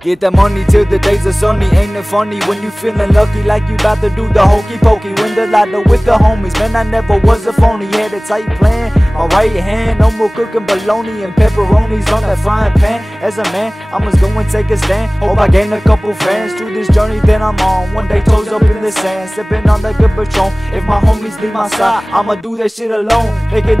Get that money till the days are sunny. Ain't it funny when you feeling lucky like you about to do the hokey pokey? Win the lotto with the homies. Man, I never was a phony. Had a tight plan. My right hand, no more cooking bologna and pepperonis on that frying pan. As a man, I must go and take a stand. Hope I gain a couple fans through this journey that I'm on. One day toes up in the sand, sipping on that good patron. If my homies leave my side, I'ma do that shit alone. Make it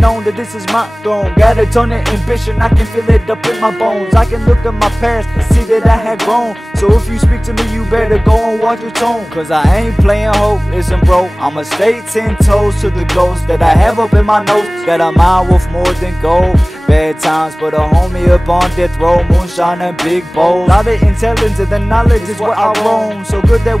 known that this is my throne. Got a ton of ambition, I can feel it up in my bones. I can look at my past see that I grown. So if you speak to me, you better go and watch your tone. Cause I ain't playing hope, listen, bro. I'ma stay ten toes to the ghost that I have up in my nose. Got a mind worth more than gold. Bad times, but a homie up on death row, moonshine and big bowls. Lot of intelligence and the knowledge is what I roam. So good that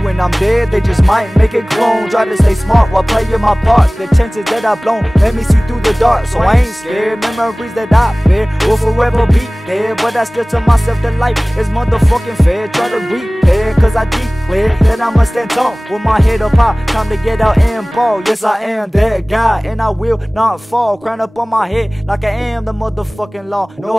when I'm dead, they just might make it clone. Try to stay smart while playing my part. The chances that I've blown, let me see through the dark. So I ain't scared. Memories that I bear will forever be there. But I still tell myself that life is motherfucking fair. Try to repair, cause I declare that I must stand tall with my head up high. Time to get out and ball. Yes, I am that guy, and I will not fall. Crown up on my head like I am the motherfucking law. No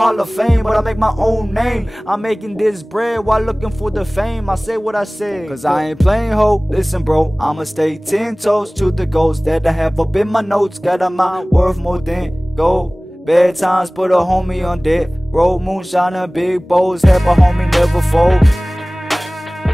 Hall of Fame, but I make my own name. I'm making this bread while looking for the fame. I say what I say, cause I ain't playing hoe. Listen, bro, I'ma stay ten toes to the goals that I have up in my notes. Got a mind worth more than gold. Bad times put a homie on deck. Roll moonshine and big bowls. Help a homie never fold.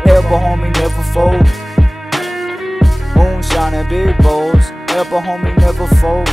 Help a homie never fold. Moonshine and big bowls. Help a homie never fold.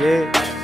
Yeah.